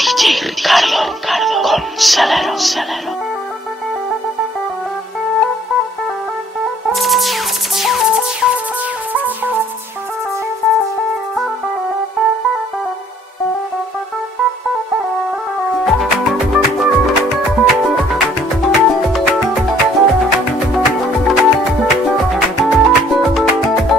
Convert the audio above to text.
DJ Ricardo, Ricardo con Salero, Salero.